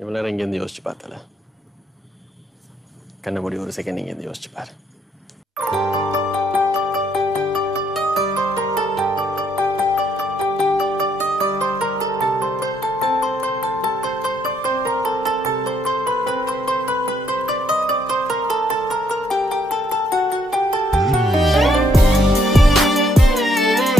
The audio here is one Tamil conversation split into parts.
இவ்வளோ நேரம் இங்கேருந்து யோசிச்சு பார்த்தல கண்ண மூடி ஒரு செகண்ட் இங்கேருந்து யோசிச்சு பாரு.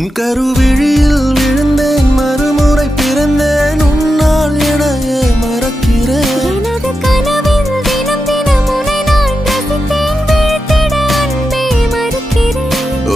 உன் கருவிழியில் விழுந்தேன் மறுமுறை பிறந்தேன் உன்னால் எனையே மறக்கிறேன்.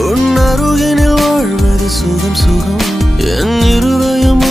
உன் அருகினில் வாழ்வது சுகம் சுகம். என் இருதயம்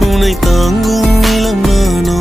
உனை தாங்கும் நிலம் நானோ?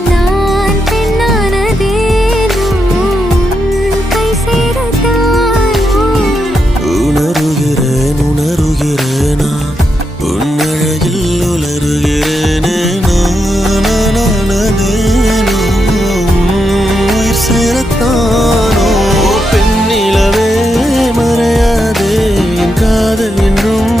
என்றும்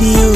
you.